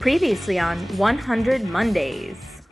Previously on 100 Mondays.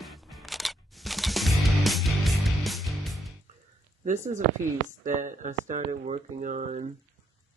This is a piece that I started working on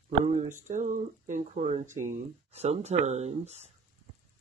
when we were still in quarantine. Sometimes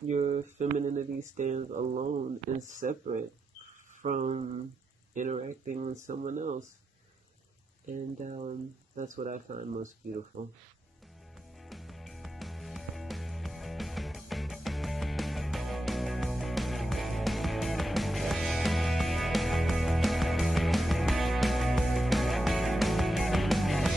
your femininity stands alone and separate from interacting with someone else. And um, that's what I find most beautiful.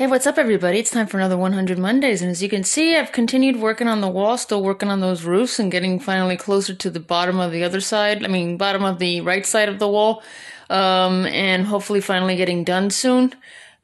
Hey, what's up, everybody? It's time for another 100 Mondays, and as you can see, I've continued working on the wall, still working on those roofs, and getting finally closer to the bottom of the other side. I mean, bottom of the right side of the wall, um, and hopefully finally getting done soon.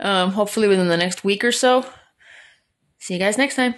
Um, hopefully within the next week or so. See you guys next time.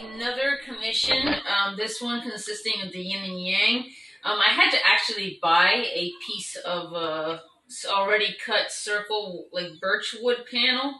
Another commission. Um, this one consisting of the yin and yang. Um, I had to actually buy a piece of uh, already cut circle like birch wood panel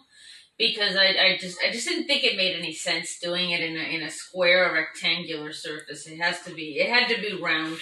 because I, I just I just didn't think it made any sense doing it in a in a square or rectangular surface. It has to be it had to be round.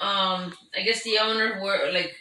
Um, I guess the owner were like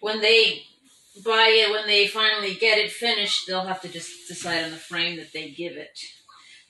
when they buy it when they finally get it finished, they'll have to just decide on the frame that they give it.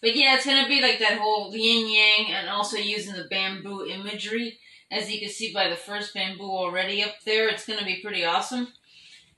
But yeah, it's gonna be like that whole yin yang and also using the bamboo imagery. As you can see by the first bamboo already up there, it's gonna be pretty awesome.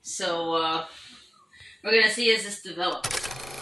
So uh, we're gonna see as this develops.